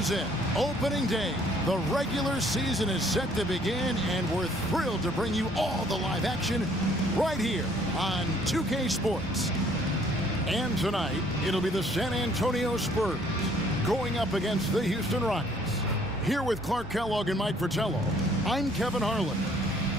is in. Opening day. The regular season is set to begin, and we're thrilled to bring you all the live action right here on 2K Sports. And tonight, it'll be the San Antonio Spurs going up against the Houston Rockets. Here with Clark Kellogg and Mike Fratello, I'm Kevin Harlan.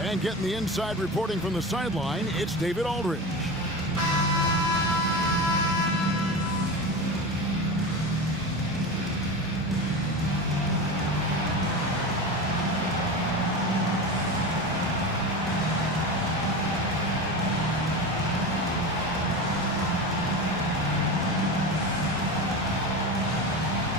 And getting the inside reporting from the sideline, it's David Aldridge.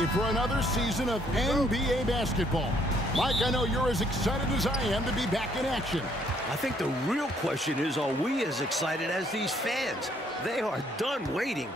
Opening for another season of NBA basketball. Mike, I know you're as excited as I am to be back in action. I think the real question is, are we as excited as these fans? They are done waiting.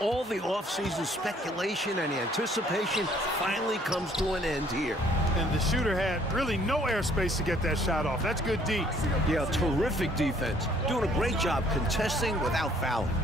All the offseason speculation and anticipation finally comes to an end here. And the shooter had really no airspace to get that shot off. That's good deep. Yeah, terrific defense. Doing a great job contesting without fouling.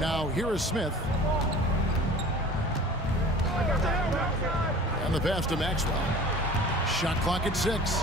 Now, here is Smith. And the pass to Maxwell. Shot clock at six.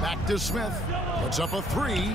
Back to Smith. Puts up a three.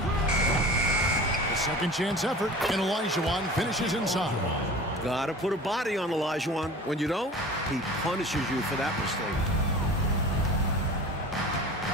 A second chance effort. And Olajuwon finishes inside. Gotta put a body on Olajuwon. When you don't, he punishes you for that mistake.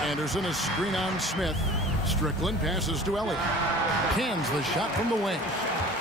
Anderson, a screen on Smith. Strickland passes to Elliott. Cans the shot from the wing.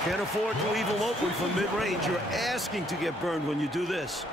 Can't afford to leave him open from mid-range. You're asking to get burned when you do this.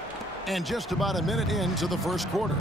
And just about a minute into the first quarter.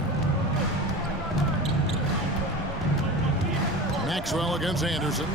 Maxwell against Anderson.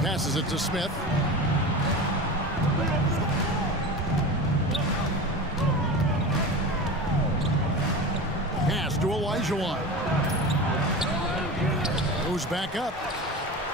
Passes it to Smith. Pass to Olajuwon. Goes back up.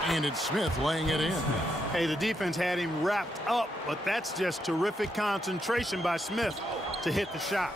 And it's Smith laying it in. Hey, the defense had him wrapped up, but that's just terrific concentration by Smith to hit the shot.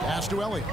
Pass to Elliott.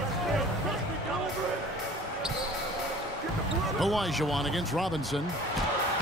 Olajuwon against Robinson.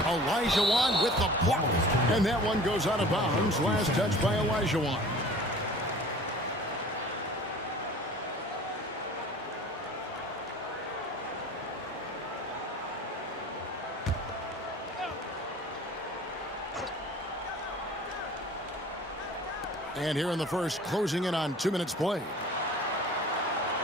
Olajuwon with the block. And that one goes out of bounds. Last touch by Olajuwon. And here in the first, closing in on two minutes played.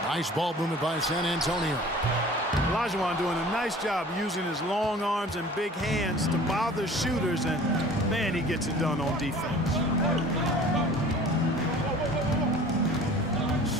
Nice ball movement by San Antonio. Olajuwon doing a nice job using his long arms and big hands to bother shooters, and man, he gets it done on defense.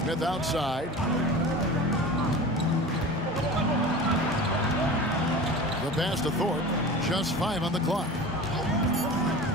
Smith outside. The pass to Thorpe. Just five on the clock.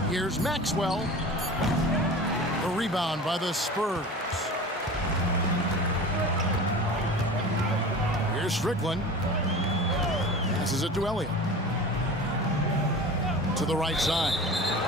Here's Maxwell. A rebound by the Spurs. Here's Strickland. Passes it to Elliott. To the right side.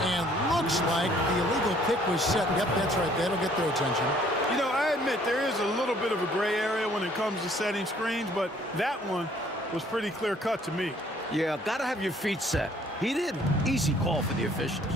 And looks like the illegal pick was set. Yep, that's right. That'll get their attention. You know, I admit there is a little bit of a gray area when it comes to setting screens, but that one was pretty clear cut to me. Yeah, got to have your feet set. He did. Easy call for the officials.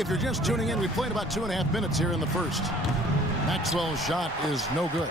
If you're just tuning in, we played about two and a half minutes here in the first. Maxwell's shot is no good.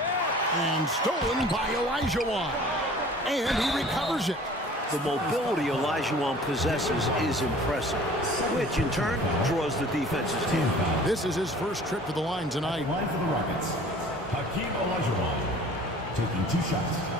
And stolen by Olajuwon. And he recovers it. The mobility Olajuwon possesses is impressive, which in turn draws the defense's team. This is his first trip to the line tonight. Line for the Rockets. Hakeem Olajuwon taking two shots.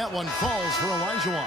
That one falls for Olajuwon.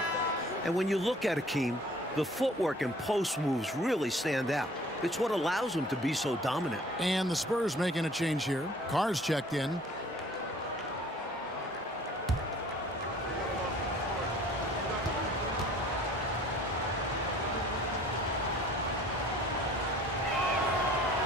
And when you look at Akeem, the footwork and post moves really stand out. It's what allows him to be so dominant. And the Spurs making a change here. Carr's checked in.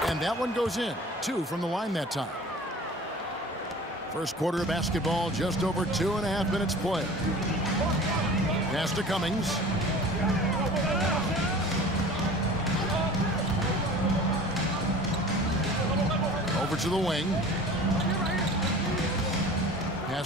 And that one goes in. Two from the line that time. First quarter of basketball, just over two and a half minutes play. Pass to Cummings. Over to the wing.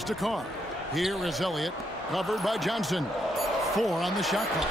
To Carr. Here is Elliott, covered by Johnson. Four on the shot clock.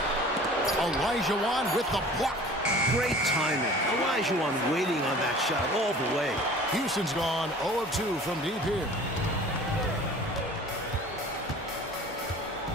Olajuwon with the block. Great timing. Olajuwon waiting on that shot all the way. Houston's gone 0 of 2 from deep here.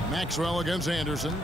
Maxwell against Anderson.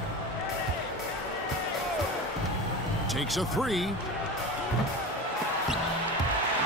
Takes a three.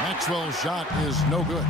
Maxwell's shot is no good.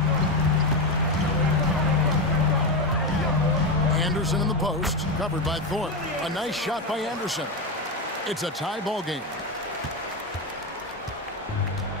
Anderson in the post, covered by Thorpe. A nice shot by Anderson. It's a tie ball game.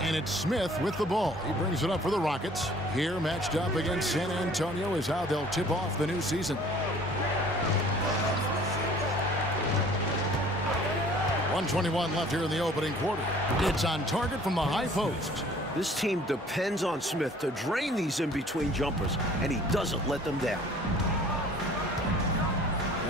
And it's Smith with the ball. He brings it up for the Rockets. Here matched up against San Antonio is how they'll tip off the new season. 121 left here in the opening quarter. It's on target from the high post. This team depends on Smith to drain these in-between jumpers, and he doesn't let them down.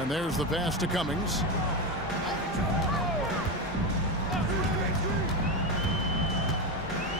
And there's the pass to Cummings.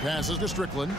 Passes to Strickland.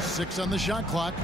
Six on the shot clock.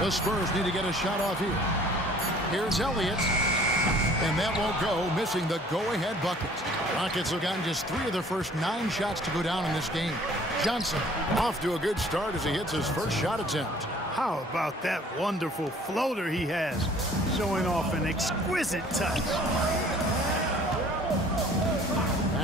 The Spurs need to get a shot off here. Here's Elliott. And that won't go, missing the go-ahead bucket. Rockets have gotten just three of their first nine shots to go down in this game. Johnson off to a good start as he hits his first shot attempt. How about that wonderful floater he has, showing off an exquisite touch.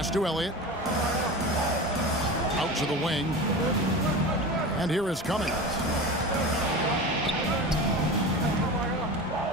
Pass to Elliott. Out to the wing. And here is Cummings.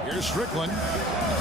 Here's Strickland.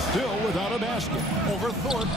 Still without a basket. Over Thorpe.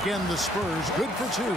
Again, the Spurs good for two.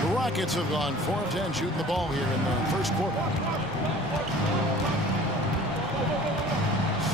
The Rockets have gone 4 of 10 shooting the ball here in the first quarter.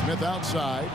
Smith outside.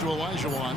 Pass Elijah Olajuwon.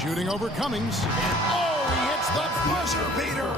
Shooting over Cummings. Oh, he hits the buzzer beater.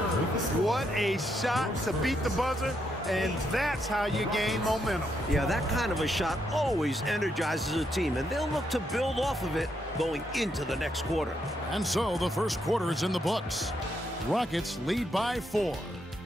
What a shot to beat the buzzer, and that's how you gain momentum. Yeah, that kind of a shot always energizes a team, and they'll look to build off of it going into the next quarter. And so the first quarter is in the books. Rockets lead by four.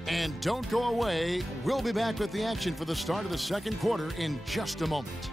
And don't go away. We'll be back with the action for the start of the second quarter in just a moment.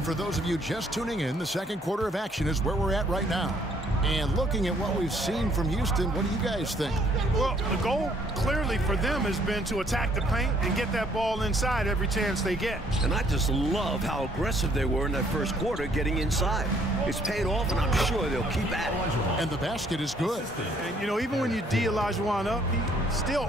And for those of you just tuning in, the second quarter of action is where we're at right now. And looking at what we've seen from Houston, what do you guys think? Well, the goal clearly for them has been to attack the paint and get that ball inside every chance they get. And I just love how aggressive they were in that first quarter getting inside. It's paid off, and I'm sure they'll keep at it. And the basket is good. And, you know, even when you D Olajuwon up, he still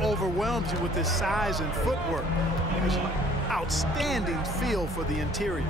overwhelms you with his size and footwork. There's an outstanding feel for the interior.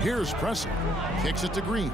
Here's Pressey. Kicks it to Green.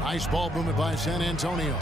Nice ball movement by San Antonio.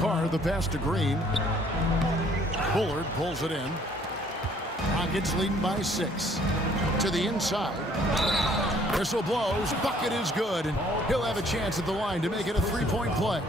Carr, the pass to Green. Bullard pulls it in. Rockets leading by six. To the inside. Whistle blows. Bucket is good. And he'll have a chance at the line to make it a three-point play.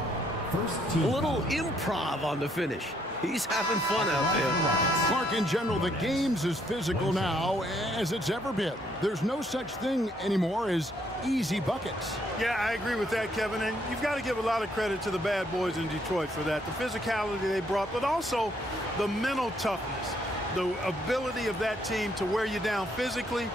A little improv on the finish. He's having fun out there. Mark, in general, the game's as physical now as it's ever been. There's no such thing anymore as easy buckets. Yeah, I agree with that, Kevin. And you've got to give a lot of credit to the bad boys in Detroit for that. The physicality they brought, but also the mental toughness. The ability of that team to wear you down physically,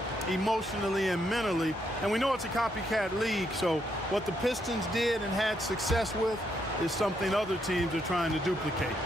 emotionally, and mentally. And we know it's a copycat league, so what the Pistons did and had success with is something other teams are trying to duplicate.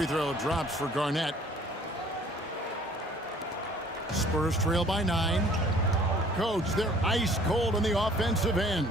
Free throw drops for Garnett. Spurs trail by nine. Coach, they're ice cold on the offensive end.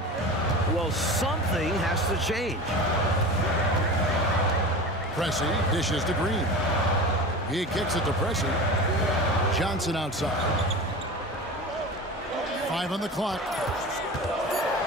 Well, something has to change. Pressey dishes to Green. He kicks it to Pressey. Johnson outside. Five on the clock.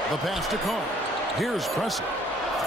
The pass to Carr. Here's Pressey.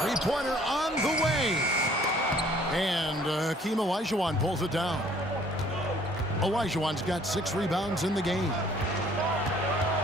Three-pointer on the way. And uh, Hakeem Olajuwon pulls it down. Olajuwon's got six rebounds in the game.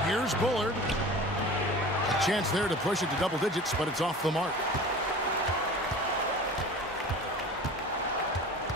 Here's Bullard. A chance there to push it to double digits, but it's off the mark.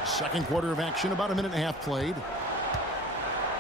Second quarter of action, about a minute and a half played.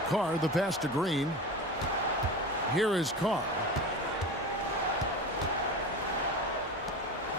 Carr, the pass to Green. Here is Carr.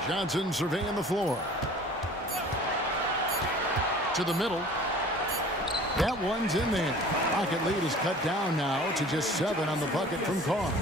Johnson surveying the floor. To the middle. That one's in there. Rocket lead is cut down now to just seven on the bucket from Carr.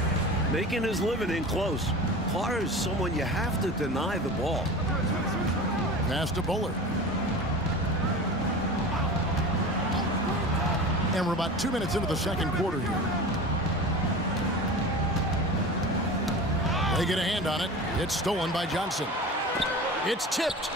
Making his living in close. Carr is someone you have to deny the ball. Pass to Bullard. And we're about two minutes into the second quarter here. They get a hand on it. It's stolen by Johnson. It's tipped.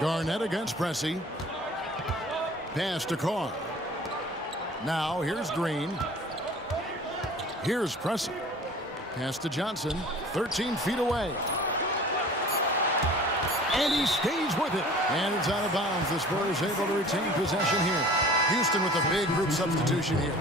Garnett against Pressey. Pass to Carr. Now here's Green. Here's Pressey. Pass to Johnson. 13 feet away. And he stays with it. And it's out of bounds. The Spurs able to retain possession here. Houston with a big group substitution here.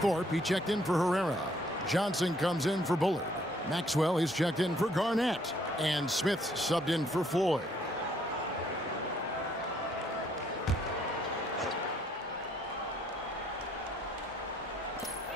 Thorpe, he checked in for Herrera. Johnson comes in for Bullard. Maxwell, he's checked in for Garnett. And Smith subbed in for Floyd.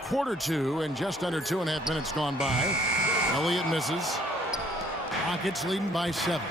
Quarter two and just under two and a half minutes gone by. Elliott misses. Rockets leading by seven.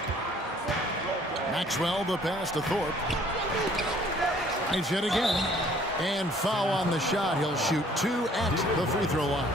Maxwell the pass to Thorpe. Nice hit again. And foul on the shot. He'll shoot two at the free throw line.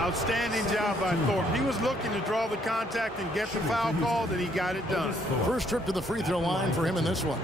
Outstanding job by Thorpe. He was looking to draw the contact and get the foul called, and he got it done. First trip to the free throw line for him in this one.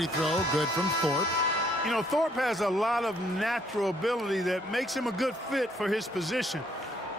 Free throw, good from Thorpe. You know, Thorpe has a lot of natural ability that makes him a good fit for his position.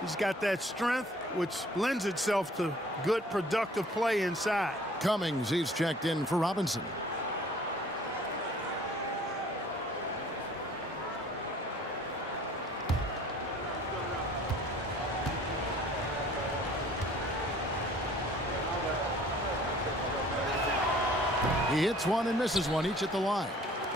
He's got that strength, which lends itself to good, productive play inside. Cummings, he's checked in for Robinson. He hits one and misses one, each at the line.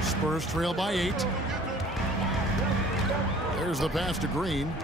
Spurs trail by eight. There's the pass to Green.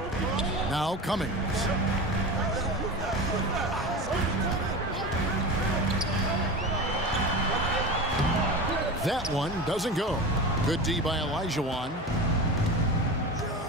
Now Cummings. That one doesn't go. Good D by Olajuwon.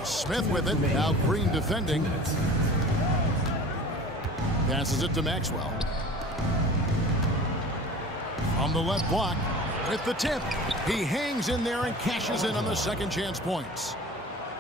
Smith with it. Now Green defending. Passes it to Maxwell. On the left block with the tip. He hangs in there and cashes in on the second chance points.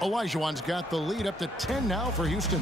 Olajuwon's got the lead up to 10 now for Houston.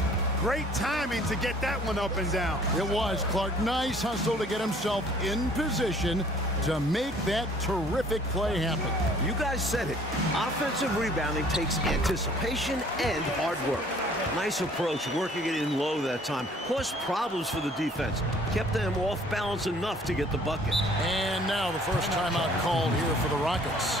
Great timing to get that one up and down. It was Clark. Nice hustle to get himself in position to make that terrific play happen. You guys said it. Offensive rebounding takes anticipation and hard work. Nice approach, working it in low that time. Caused problems for the defense. Kept them off balance enough to get the bucket. And now the first timeout called here for the Rockets.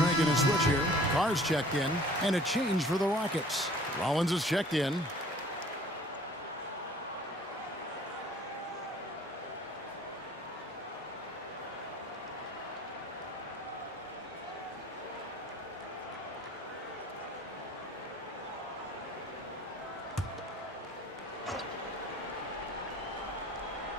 Making a switch here. Carr's checked in, and a change for the Rockets. Rollins is checked in.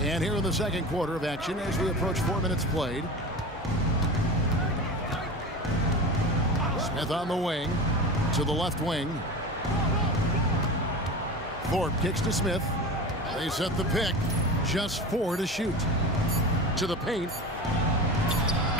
And here in the second quarter of action as we approach four minutes played. Smith on the wing to the left wing. Thorpe kicks to Smith. They set the pick. Just four to shoot. To the paint.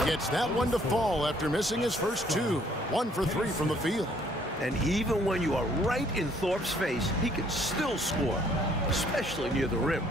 Gets that one to fall after missing his first two. One for three from the field. And even when you are right in Thorpe's face, he can still score, especially near the rim.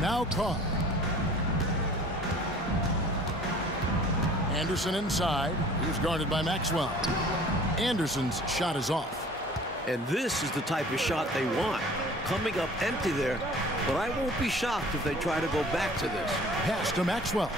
Now Carr. Anderson inside. He's guarded by Maxwell. Anderson's shot is off. And this is the type of shot they want. Coming up empty there, but I won't be shocked if they try to go back to this. Pass to Maxwell.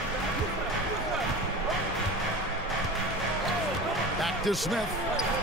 Back to Smith.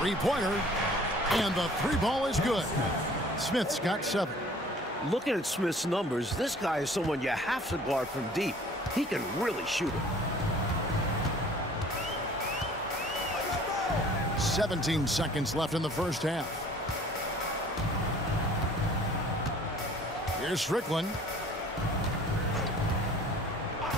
Three-pointer. And the three ball is good. Smith's got seven. Looking at Smith's numbers, this guy is someone you have to guard from deep. He can really shoot it. 17 seconds left in the first half. Here's Strickland.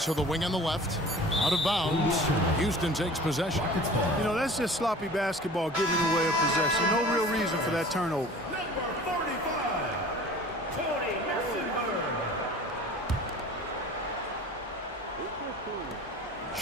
To the wing on the left. Out of bounds. Houston takes possession. You know, that's just sloppy basketball giving away a possession. No real reason for that turnover.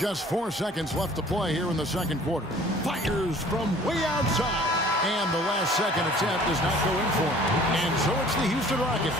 Just four seconds left to play here in the second quarter. Fires from way outside. And the last second attempt does not go in for him. And so it's the Houston Rockets.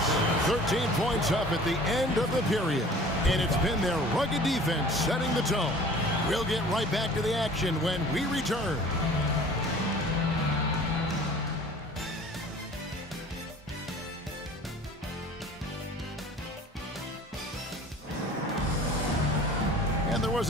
13 points up at the end of the period. And it's been their rugged defense setting the tone. We'll get right back to the action when we return.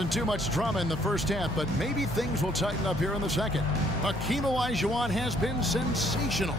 Wasn't too much drama in the first half, but maybe things will tighten up here in the second. Hakeem Olajuwon has been sensational.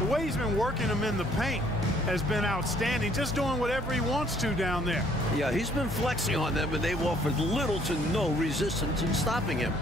The way he's been working him in the paint has been outstanding, just doing whatever he wants to down there. Yeah, he's been flexing on them, and they've offered little to no resistance in stopping him.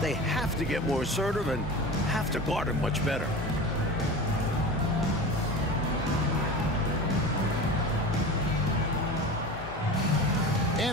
They have to get more assertive and have to guard him much better.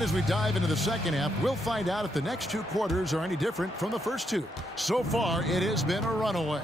As we dive into the second half, we'll find out if the next two quarters are any different from the first two. So far, it has been a runaway.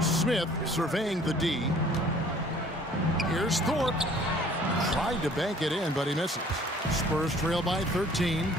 Smith surveying the D. Here's Thorpe. Tried to bank it in, but he misses. Spurs trail by 13.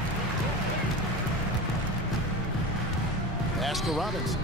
Pass to Robinson.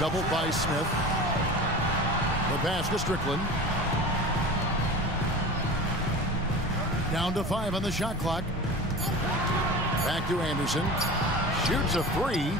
Doubled by Smith. The pass to Strickland. Down to five on the shot clock. Back to Anderson. Shoots a three.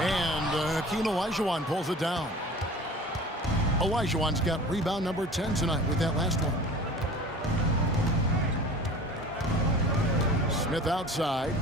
And uh, Hakeem Olajuwon pulls it down. Olajuwon's got rebound number 10 tonight with that last one. Smith outside.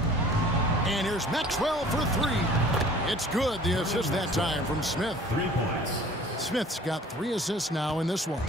And here's Maxwell for three. It's good. The assist that time from Smith. Three points. Smith's got three assists now in this one.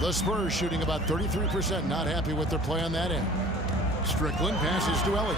The Spurs shooting about 33%. Not happy with their play on that end. Strickland passes to Elliott.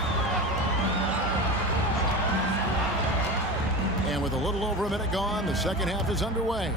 And with a little over a minute gone, the second half is underway.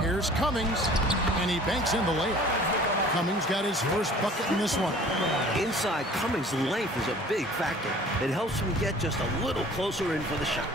Here's Cummings, and he banks in the layup. Cummings got his first bucket in this one. Inside, Cummings' length is a big factor. It helps him get just a little closer in for the shot.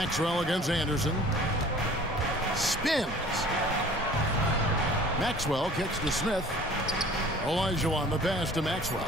Maxwell against Anderson. Spins. Maxwell kicks to Smith. Elijah on the pass to Maxwell.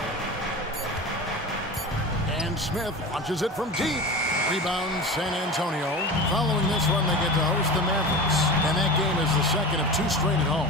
And Smith launches it from deep. Rebound San Antonio. Following this one, they get to host the Mavericks. And that game is the second of two straight at home.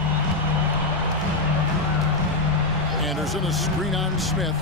Anderson a screen on Smith.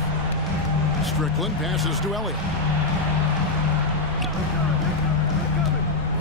Strickland passes to Elliott.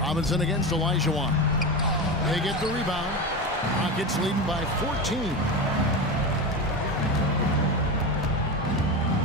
Robinson against Olajuwon. They get the rebound. Rockets leading by 14.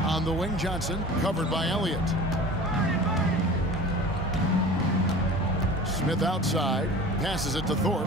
On the wing, Johnson, covered by Elliott. Smith outside, passes it to Thorpe.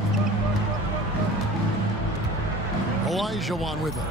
Olajuwon with it.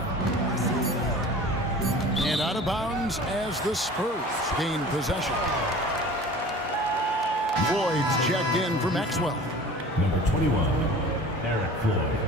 And out of bounds as the Spurs gain possession. Floyd's checked in for Maxwell. Number 21, Eric Floyd.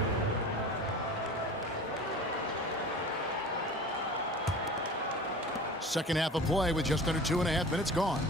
Second half of play with just under two and a half minutes gone.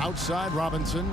Outside Robinson.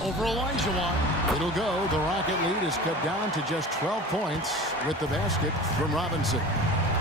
Over Olajuwon. It'll go. The Rocket lead is cut down to just 12 points with the basket from Robinson.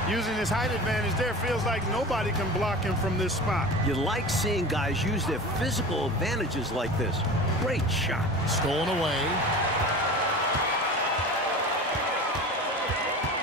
Using his height advantage there feels like nobody can block him from this spot. You like seeing guys use their physical advantages like this. Great shot. Stolen away.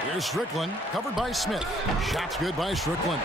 Here's Strickland, covered by Smith. Shots good by Strickland.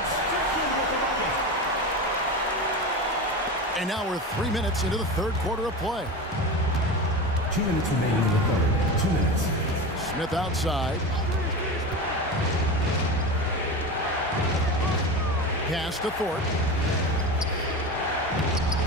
And now we're three minutes into the third quarter of play. Two minutes remaining in the third. Two minutes. Smith outside. Pass to Thorpe.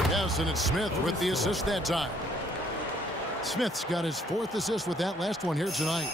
Yes, and it's Smith with the assist that time. Smith's got his fourth assist with that last one here tonight.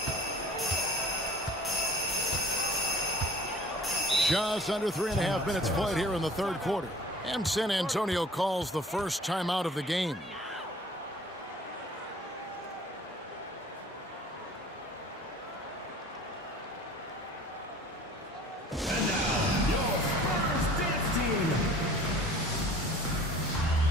Just under three and a half minutes played here in the third quarter. And San Antonio calls the first timeout of the game.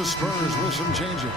The Spurs with some changes.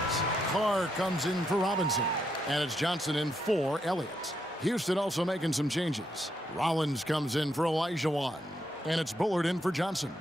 Carr comes in for Robinson. And it's Johnson in for Elliott. Houston also making some changes. Rollins comes in for Olajuwon. And it's Bullard in for Johnson.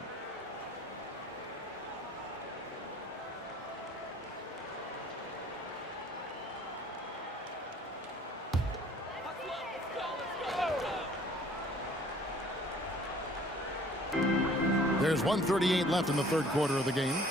There's 138 left in the third quarter of the game.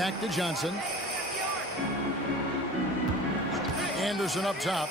Back to Johnson. Anderson up top.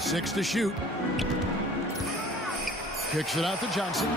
Six to shoot. Kicks it out to Johnson.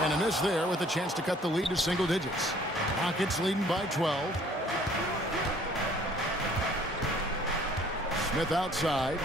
And a miss there with a chance to cut the lead to single digits. Rockets leading by 12. Smith outside.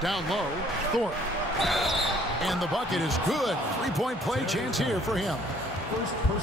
Down low, Thorpe. And the bucket is good. Three-point play chance here for him.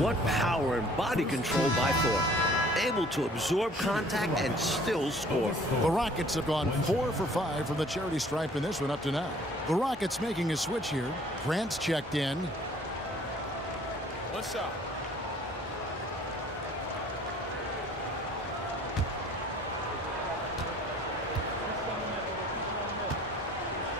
What power and body control by Thorpe. Able to absorb contact and still score. The Rockets have gone four for five from the charity stripe in this one up to now. The Rockets making a switch here. Grant's checked in. What's shot.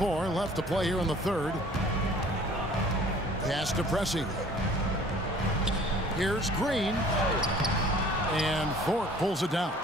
Four left to play here in the third. Pass to Pressey. Here's Green. And Thorpe pulls it down.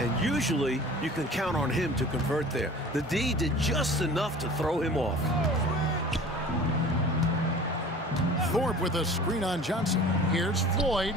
And usually, you can count on him to convert there. The D did just enough to throw him off. Thorpe with a screen on Johnson. Here's Floyd.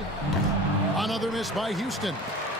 Another miss by Houston.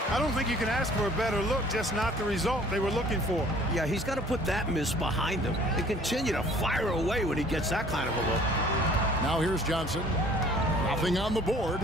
I don't think you can ask for a better look, just not the result they were looking for. Yeah, he's got to put that miss behind him and continue to fire away when he gets that kind of a look. Now here's Johnson. Nothing on the board.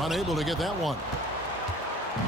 Unable to get that one.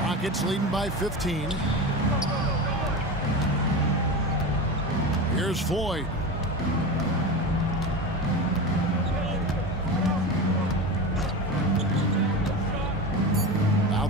Rockets leading by 15. Here's Floyd.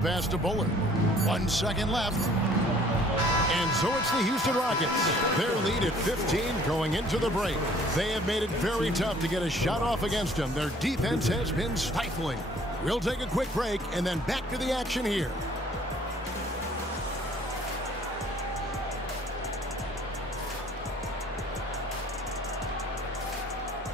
The pass to Bullard. One second left. And so it's the Houston Rockets. Their lead at 15 going into the break. They have made it very tough to get a shot off against them. Their defense has been stifling. We'll take a quick break and then back to the action here.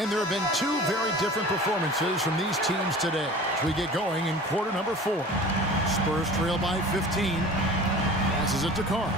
And there have been two very different performances from these teams today as we get going in quarter number four. Spurs trail by 15. Passes it to Carr.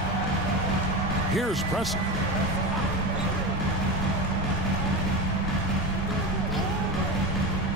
Here's Preston.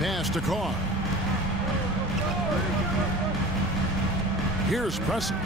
Pass to Carr. Here's Preston.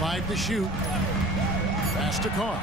Five to shoot. Pass to Carr.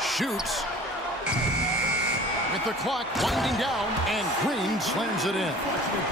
Shoots the clock winding down, and Green slams it in.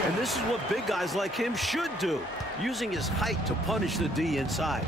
And this is what big guys like him should do, using his height to punish the D inside.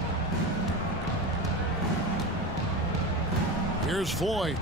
Here's Floyd.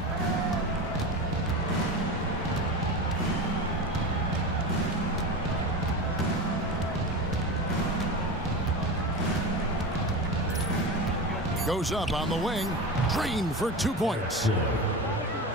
Goes up on the wing. Green for two points.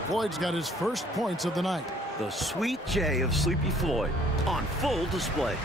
Floyd's got his first points of the night. The sweet J of Sleepy Floyd on full display.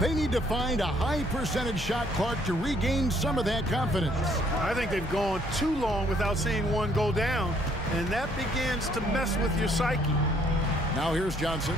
They need to find a high percentage shot, Clark, to regain some of that confidence. I think they've gone too long without seeing one go down, and that begins to mess with your psyche. Now here's Johnson.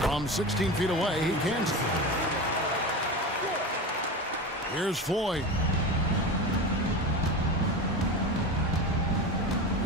From 16 feet away, he can. Here's Floyd.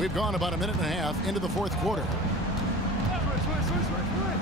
We've gone about a minute and a half into the fourth quarter.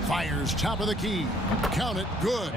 Fires top of the key. Count it. Good.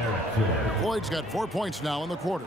Floyd's got four points now in the quarter.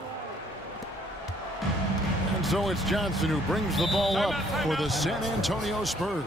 And so it's Johnson who brings the ball up for the San Antonio Spurs.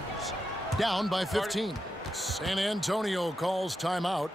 Down by 15. San Antonio calls timeout.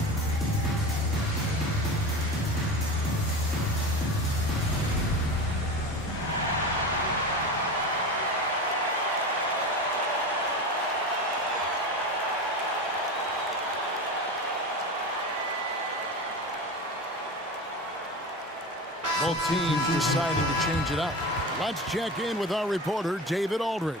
Both teams deciding to change it up. Let's check in with our reporter, David Aldridge.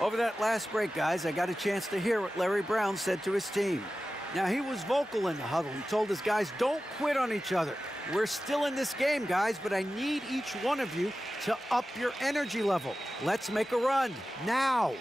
Over that last break, guys, I got a chance to hear what Larry Brown said to his team. Now, he was vocal in the huddle. He told his guys, don't quit on each other. We're still in this game, guys, but I need each one of you to up your energy level. Let's make a run, now.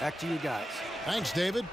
Back to you guys. Thanks, David.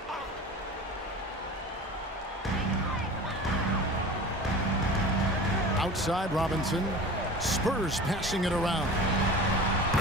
Outside Robinson. Spurs passing it around.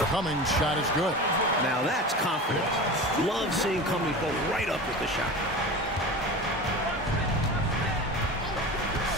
Cummings shot is good. Now that's confidence. Love seeing Cummings go right up with the shot.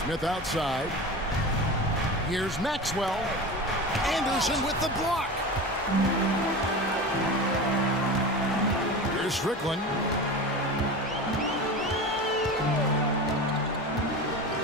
Smith outside. Here's Maxwell. Anderson with the block. Here's Strickland.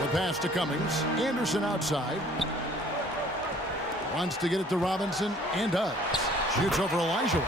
The pass to Cummings. Anderson outside. Wants to get it to Robinson and does. Shoots over Olajuwon.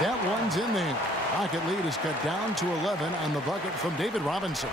That one's in there. Rocket lead is cut down to 11 on the bucket from David Robinson.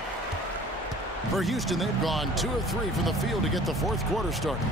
For Houston, they've gone two of three from the field to get the fourth quarter started.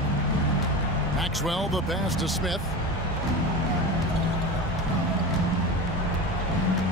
Maxwell, the pass to Smith.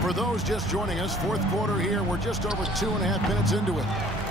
For those just joining us, fourth quarter here, we're just over two and a half minutes into it.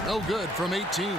No good from 18.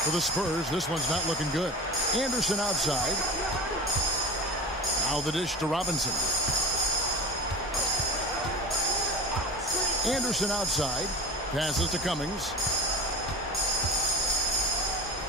For the Spurs, this one's not looking good. Anderson outside. Now the dish to Robinson. Anderson outside. Passes to Cummings.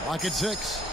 Lock at six.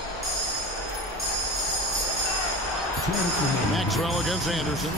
Maxwell against Anderson.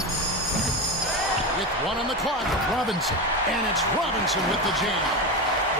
With one on the clock, Robinson. And it's Robinson with the jam.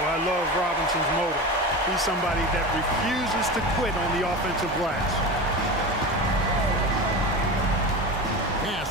Well, I love Robinson's motor. He's somebody that refuses to quit on the offensive glass.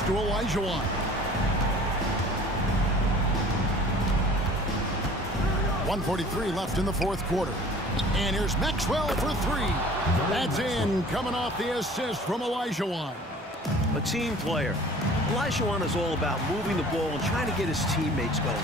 To Olajuwon 143 left in the fourth quarter. And here's Maxwell for three. That's in, coming off the assist from Olajuwon A team player. Olajuwon is all about moving the ball and trying to get his teammates going.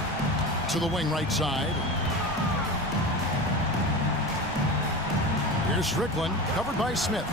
To the wing right side. Here's Strickland, covered by Smith.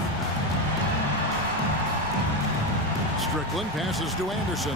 Strickland passes to Anderson.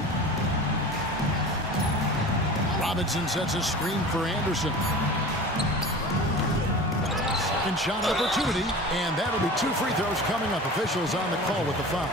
Robinson sets a screen for Anderson. Second shot opportunity, and that'll be two free throws coming up. Officials on the call with the foul.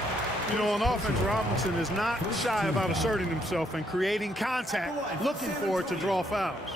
You know, on offense, Robinson is not shy about asserting himself and creating contact, looking for it to draw fouls.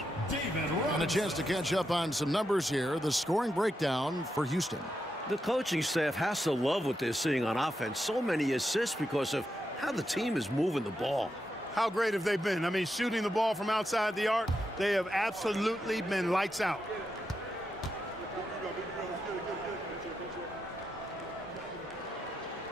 And a chance to catch up on some numbers here. The scoring breakdown for Houston. The coaching staff has to love what they're seeing on offense. So many assists because of how the team is moving the ball. How great have they been? I mean, shooting the ball from outside the arc, they have absolutely been lights out.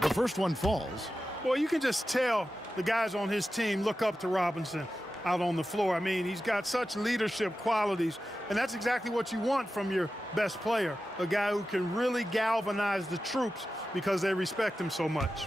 The first one falls. Well, you can just tell the guys on his team look up to Robinson out on the floor. I mean, he's got such leadership qualities, and that's exactly what you want from your best player, a guy who can really galvanize the troops because they respect him so much.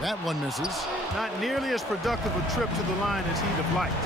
That one misses. Not nearly as productive a trip to the line as he'd have liked.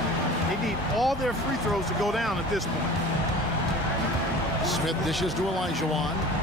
They need all their free throws to go down at this point. Smith dishes to Olajuwon.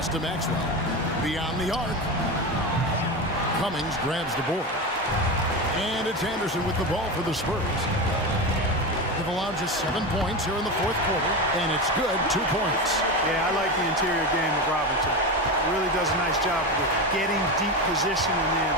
Pass to Maxwell. Beyond the arc. Cummings grabs the board. And it's Anderson with the ball for the Spurs. They've allowed just seven points here in the fourth quarter, and it's good, two points. Yeah, I like the interior game of Robinson. Really does a nice job with getting deep position and then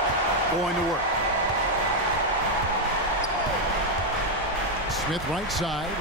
going to work. Smith right side.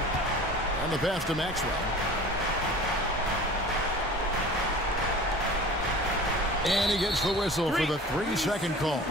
And the pass to Maxwell. And he gets the whistle for the three-second call.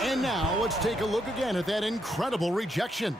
And now let's take a look again at that incredible rejection.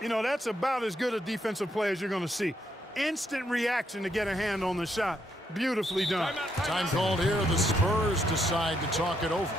You know, that's about as good a defensive play as you're going to see. Instant reaction to get a hand on the shot. Beautifully done. Time called here. The Spurs decide to talk it over.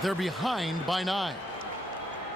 They're behind by nine.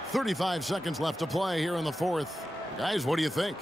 35 seconds left to play here in the fourth. Guys, what do you think?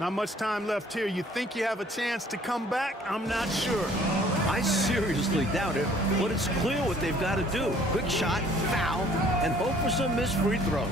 Not much time left here. You think you have a chance to come back? I'm not sure. I seriously doubt it, but it's clear what they've got to do. Quick shot, foul, and hope for some missed free throws.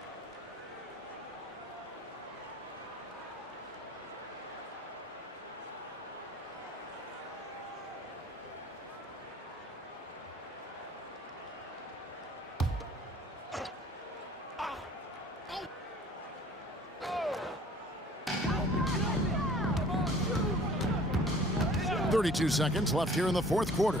32 seconds left here in the fourth quarter.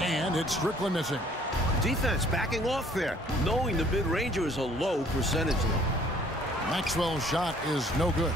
And it's Strickland missing. Defense backing off there, knowing the mid-ranger is a low percentage low. Maxwell's shot is no good.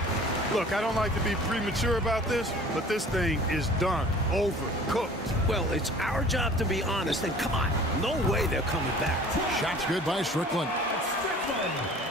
Look, I don't like to be premature about this, but this thing is done, over, cooked. Well, it's our job to be honest, and come on, no way they're coming back. Shot's good by Strickland. And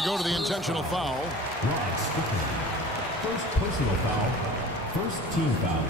they go to the intentional foul. First personal foul. First team foul.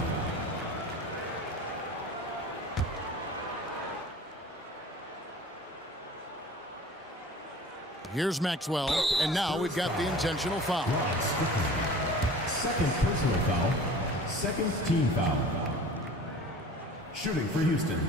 Here's Maxwell, and now we've got the intentional foul. Second personal foul. Second team foul. Shooting for Houston.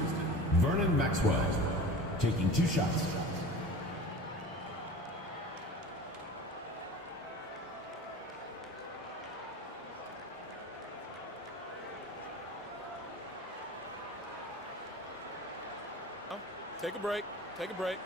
Vernon Maxwell. Taking two shots. Take a break. Take a break.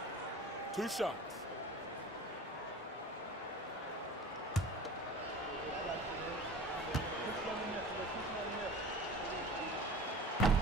Two shots.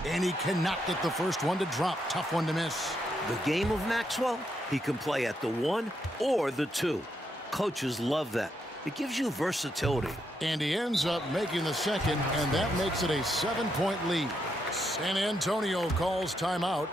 And he cannot get the first one to drop. Tough one to miss. The game of Maxwell, he can play at the one or the two. Coaches love that. It gives you versatility. And he ends up making the second, and that makes it a seven-point lead. San Antonio calls timeout.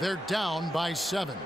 They're down by seven.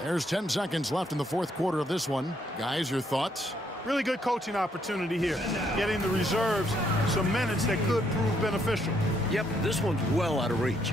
There's 10 seconds left in the fourth quarter of this one. Guys, your thoughts? Really good coaching opportunity here. Getting the reserves some minutes that could prove beneficial. Yep, this one's well out of reach.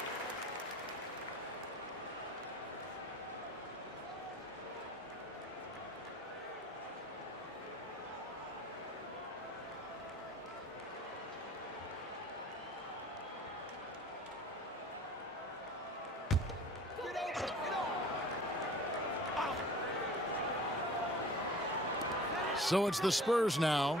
So it's the Spurs now.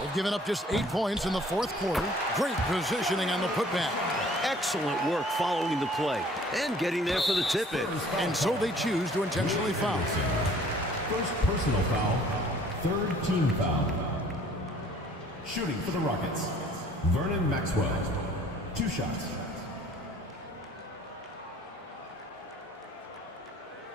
They've given up just eight points in the fourth quarter. Great positioning on the putback. Excellent work following the play and getting there for the tip-in. And so they choose to intentionally foul. First personal foul. Third team foul. Shooting for the Rockets. Vernon Maxwell. Two shots.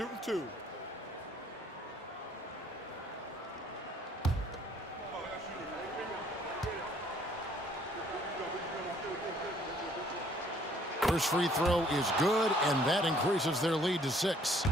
Shooting two. First free throw is good, and that increases their lead to six.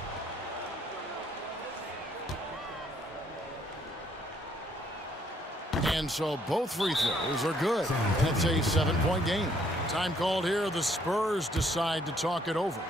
And so both free throws are good. That's a seven-point game. Time called here. The Spurs decide to talk it over.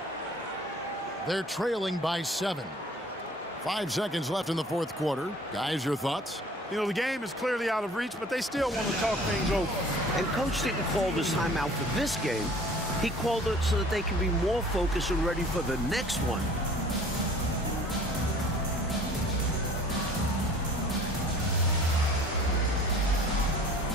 They're trailing by seven. Five seconds left in the fourth quarter. Guys, your thoughts? You know, the game is clearly out of reach, but they still want to talk things over. And coach didn't call this timeout for this game. He called it so that they can be more focused and ready for the next one.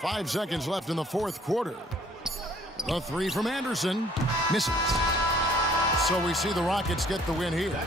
Five seconds left in the fourth quarter. The three from Anderson misses. So we see the Rockets get the win here.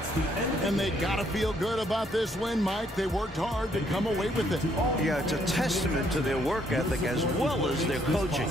And they got to feel good about this win, Mike. They worked hard to come away with it. Yeah, it's a testament to their work ethic as well as their coaching.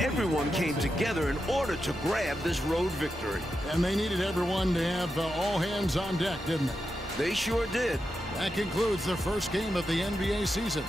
Everyone came together in order to grab this road victory. And they needed everyone to have uh, all hands on deck, didn't they? They sure did. That concludes the first game of the NBA season.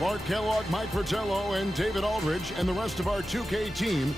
Clark Kellogg, Mike Fratello, and David Aldridge, and the rest of our 2K team.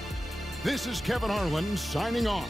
This is Kevin Harlan signing off.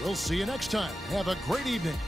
We'll see you next time. Have a great evening.